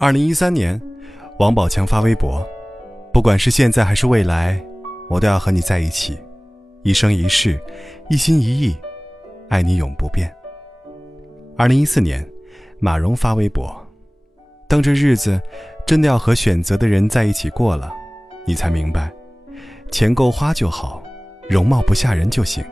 二零一三年，王宝强发微博：“不管是现在还是未来，我都要和你在一起，一生一世，一心一意，爱你永不变。”二零一四年，马蓉发微博：“当这日子真的要和选择的人在一起过了，你才明白，钱够花就好，容貌不吓人就行。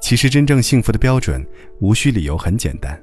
其实真正幸福的标准，无需理由，很简单，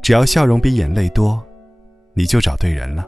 只要笑容比眼泪多。”你就找对人了。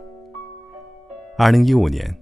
二零一五年，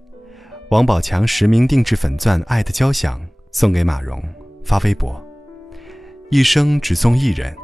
王宝强实名定制粉钻《爱的交响》送给马蓉，发微博：“一生只送一人。”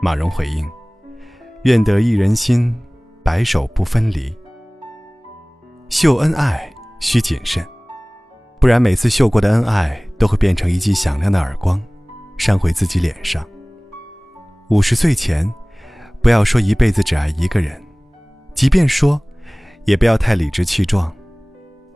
马蓉回应：“愿得一人心，白首不分离。”秀恩爱需谨慎，不然每次秀过的恩爱都会变成一记响亮的耳光，扇回自己脸上。五十岁前，不要说一辈子只爱一个人。即便说，也不要太理直气壮。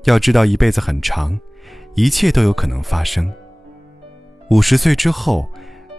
要知道，一辈子很长，一切都有可能发生。五十岁之后，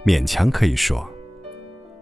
勉强可以说，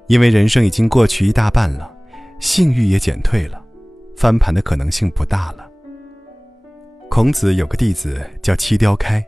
因为人生已经过去一大半了，性欲也减退了，翻盘的可能性不大了。孔子有个弟子叫七雕开，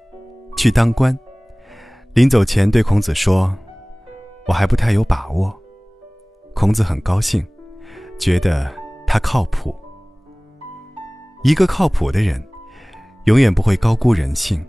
去当官，临走前对孔子说：“我还不太有把握。”孔子很高兴，觉得。他靠谱。一个靠谱的人，永远不会高估人性，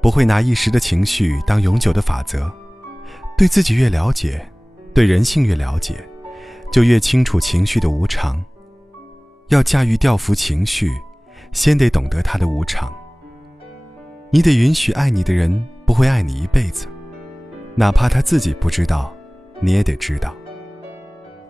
不会拿一时的情绪当永久的法则。对自己越了解，对人性越了解，就越清楚情绪的无常。要驾驭调服情绪，先得懂得它的无常。你得允许爱你的人不会爱你一辈子，哪怕他自己不知道，你也得知道。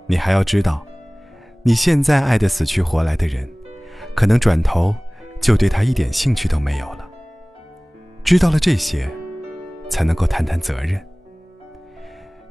你还要知道。你现在爱的死去活来的人，可能转头就对他一点兴趣都没有了。知道了这些，才能够谈谈责任。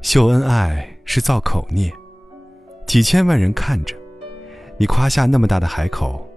秀恩爱是造口孽，几千万人看着，你夸下那么大的海口，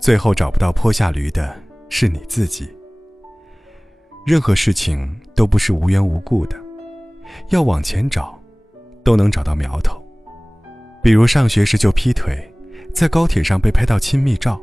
最后找不到坡下驴的是你自己。任何事情都不是无缘无故的，要往前找，都能找到苗头。比如上学时就劈腿，在高铁上被拍到亲密照，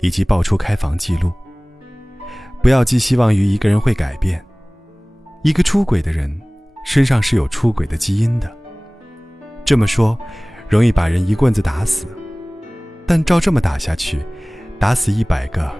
以及爆出开房记录。不要寄希望于一个人会改变。一个出轨的人，身上是有出轨的基因的。这么说，容易把人一棍子打死，但照这么打下去，打死一百个，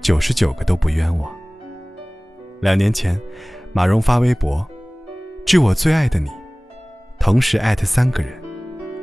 九十九个都不冤枉。两年前，马蓉发微博：“致我最爱的你”，同时艾特三个人。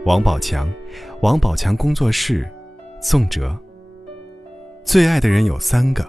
王宝强，王宝强工作室，宋哲。最爱的人有三个，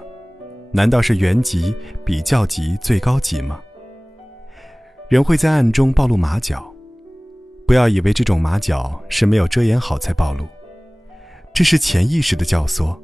难道是原级、比较级、最高级吗？人会在暗中暴露马脚，不要以为这种马脚是没有遮掩好才暴露，这是潜意识的教唆。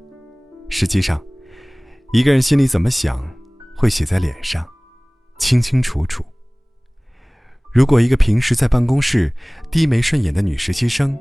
实际上，一个人心里怎么想，会写在脸上，清清楚楚。如果一个平时在办公室低眉顺眼的女实习生，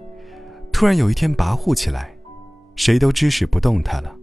突然有一天跋扈起来，谁都指使不动她了。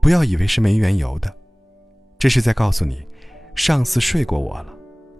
不要以为是没缘由的，这是在告诉你，上司睡过我了，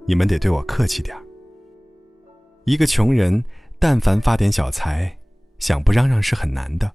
你们得对我客气点儿一个穷人，但凡发点小财，想不嚷嚷是很难的。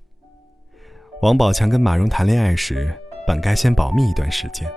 王宝强跟马蓉谈恋爱时，本该先保密一段时间，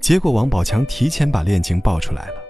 结果王宝强提前把恋情爆出来了。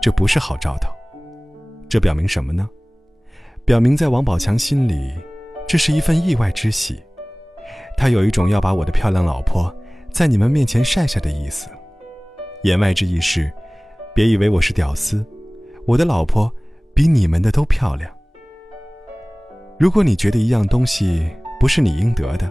这不是好兆头，这表明什么呢？表明在王宝强心里，这是一份意外之喜。他有一种要把我的漂亮老婆在你们面前晒晒的意思。言外之意是，别以为我是屌丝，我的老婆比你们的都漂亮。如果你觉得一样东西不是你应得的，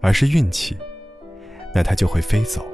而是运气，那它就会飞走。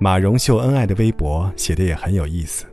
马蓉秀恩爱的微博写的也很有意思。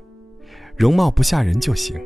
容貌不吓人就行。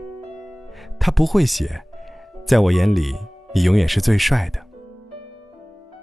他不会写，在我眼里，你永远是最帅的。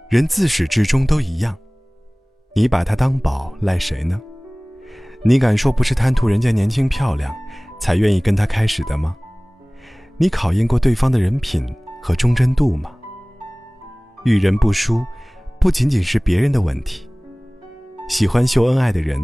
人自始至终都一样，你把他当宝，赖谁呢？你敢说不是贪图人家年轻漂亮，才愿意跟他开始的吗？你考验过对方的人品和忠贞度吗？遇人不淑，不仅仅是别人的问题。喜欢秀恩爱的人，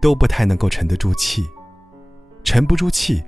都不太能够沉得住气。沉不住气，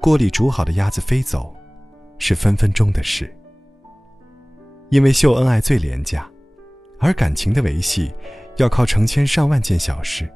锅里煮好的鸭子飞走，是分分钟的事。因为秀恩爱最廉价，而感情的维系，要靠成千上万件小事，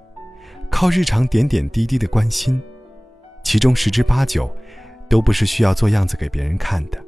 靠日常点点滴滴的关心，其中十之八九，都不是需要做样子给别人看的。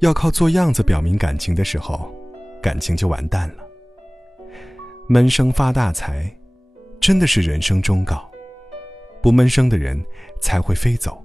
要靠做样子表明感情的时候，感情就完蛋了。闷声发大财，真的是人生忠告。不闷声的人才会飞走。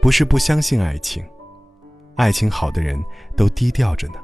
不是不相信爱情，爱情好的人都低调着呢。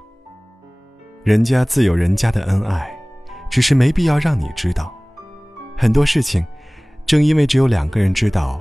人家自有人家的恩爱，只是没必要让你知道。很多事情，正因为只有两个人知道，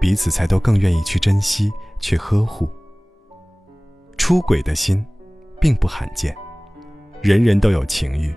彼此才都更愿意去珍惜、去呵护。出轨的心，并不罕见，人人都有情欲。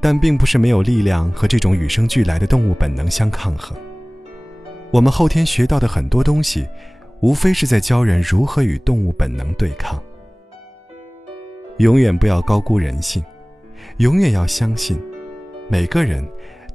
但并不是没有力量和这种与生俱来的动物本能相抗衡。我们后天学到的很多东西，无非是在教人如何与动物本能对抗。永远不要高估人性，永远要相信，每个人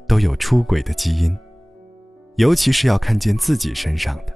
都有出轨的基因，尤其是要看见自己身上的。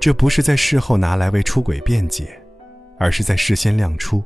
这不是在事后拿来为出轨辩解，而是在事先亮出，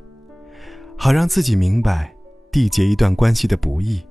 好让自己明白。缔结一段关系的不易，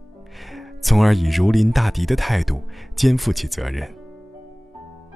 从而以如临大敌的态度肩负起责任。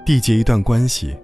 缔结一段关系，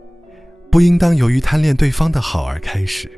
不应当由于贪恋对方的好而开始，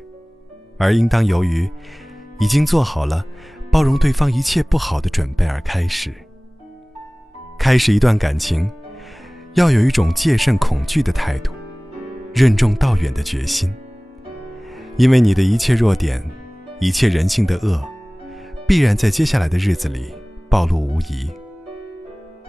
而应当由于已经做好了包容对方一切不好的准备而开始。开始一段感情，要有一种戒慎恐惧的态度，任重道远的决心。因为你的一切弱点，一切人性的恶。必然在接下来的日子里暴露无遗。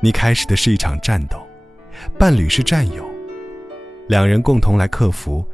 你开始的是一场战斗，伴侣是战友，两人共同来克服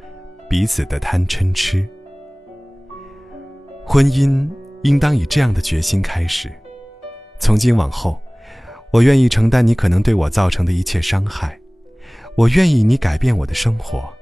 彼此的贪嗔痴。婚姻应当以这样的决心开始：从今往后，我愿意承担你可能对我造成的一切伤害，我愿意你改变我的生活，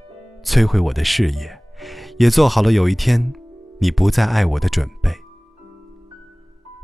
摧毁我的事业，也做好了有一天你不再爱我的准备。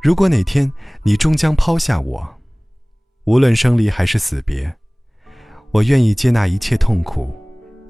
如果哪天你终将抛下我，无论生离还是死别，我愿意接纳一切痛苦，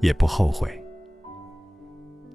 也不后悔。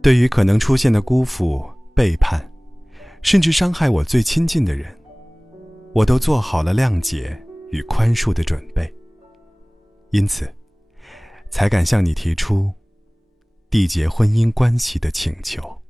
对于可能出现的辜负、背叛，甚至伤害我最亲近的人，我都做好了谅解与宽恕的准备。因此，才敢向你提出缔结婚姻关系的请求。